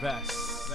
best.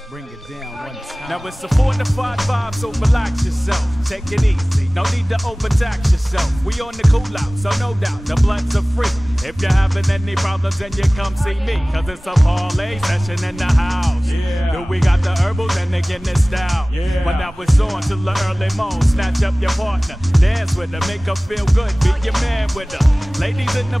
Bring it down one time. Now it's a fortified vibe, so relax yourself. Take it easy, no need to overtax yourself. We on the cool out, so no doubt the bloods are free. If you're having any problems, then you come see me. Cause it's a parlay session in the house. Yeah. Do we got the herbals and they getting it style? Yeah. But now it's on till the early morn. Snatch up your partner, dance with her, make her feel good. Be your man with her. Ladies in the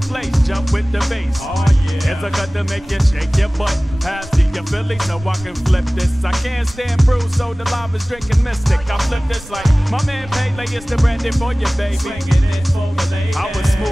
place, jump with the bass. Oh, yeah. It's a cut to make you shake your butt. Pass to your Philly so I can flip this. I can't stand Bruce, so the lava's drinking mystic. I flip this like my man Pele is the brandy for you, baby. Swinging it for the lady. I was smooth in my heyday,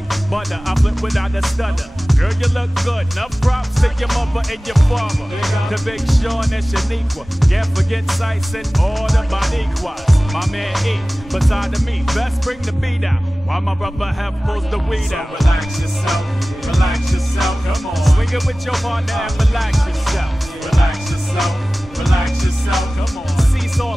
like butter. I flip without a stutter. Girl, you look good. Enough props to your mother and your father. The big Sean and Shaniqua. Can't forget Sights and all the Boniquas. My man E, beside of me, best bring the beat out. While my brother have pulls the weed So out. relax yourself, relax yourself, come on. Swing it with your partner and relax yourself. Relax yourself, relax yourself, come on. Cease all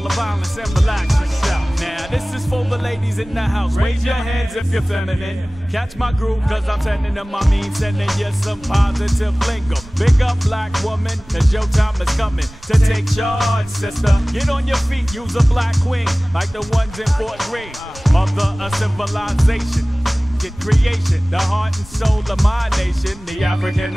the violence and relax yourself. Now, this is for the ladies in the house. Raise your hands if you're feminine. Catch my groove, cause I'm sending them my mean, sending you some positive lingo. Big up, black woman, cause your time is coming to take charge, sister. Get on your feet, use a black queen, like the ones in Fort Greene. Mother of civilization. Get creation, the heart and soul of my nation, the African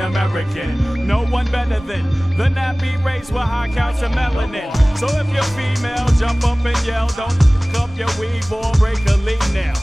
American. No one better than the nappy race with high counts of melanin. So if you're female, jump up and yell, don't up your weave or break a lead now.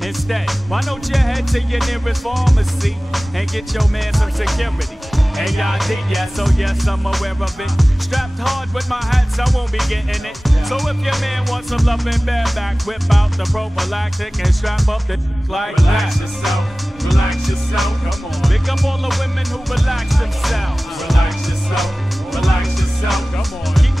Instead, why don't you head to your nearest pharmacy and get your man some security? AID, yes, oh yes, I'm aware of it. Strapped hard with my hats, I won't be getting it. So if your man wants some love and bareback, whip out the prophylactic and strap up the like Relax that. yourself, relax yourself, come on. Pick up all the women who relax themselves. Relax yourself, relax yourself, come on. Keep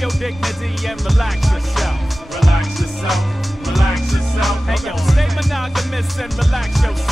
your dignity and relax yourself. Relax yourself, relax yourself, Hey come yo, on. stay monogamous and relax yourself.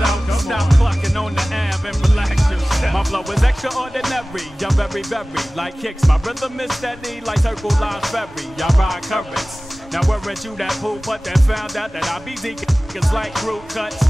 Stop on. clucking on the ab and relax yourself. My flow is extraordinary. I'm very, very like kicks. My rhythm is steady like Circle Lines Ferry. I ride currents. Now weren't you that pool put that found out that I be niggas like root cuts?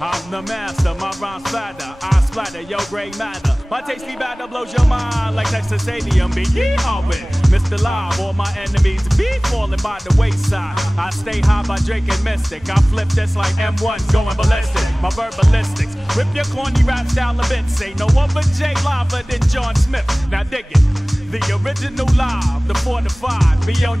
I'm the master, my rhymes splatter. I splatter your gray matter. My tasty batter blows your mind like Texas Stadium. Be yeehawing. Mr. Live, all my enemies be falling by the wayside. I stay high by Drake and Mystic. I flip this like M1 going ballistic. My verbalistics rip your corny rap style a bit. Say no other J Lava than John Smith. Now dig it. The original live, the fortified. Be on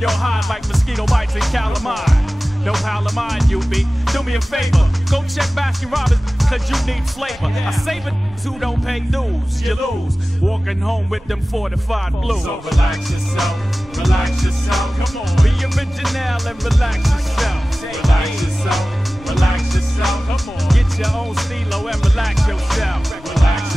your hide like mosquito bites and calamine. No pal of mine, you be. Do me a favor, go check Baskin Robbins, cause you need flavor. I save it who don't pay dues, you lose. Walking home with them fortified blues. So relax yourself, relax yourself, come on. Be original and relax yourself. Relax yourself, relax yourself, come on. Get your own stilo and relax yourself. Relax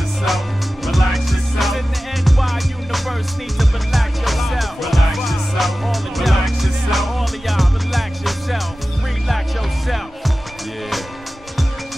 yourself, relax yourself. In the NY universe, need to relax yourself. Relax yourself,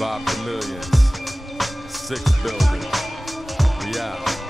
five millions, six buildings. We out.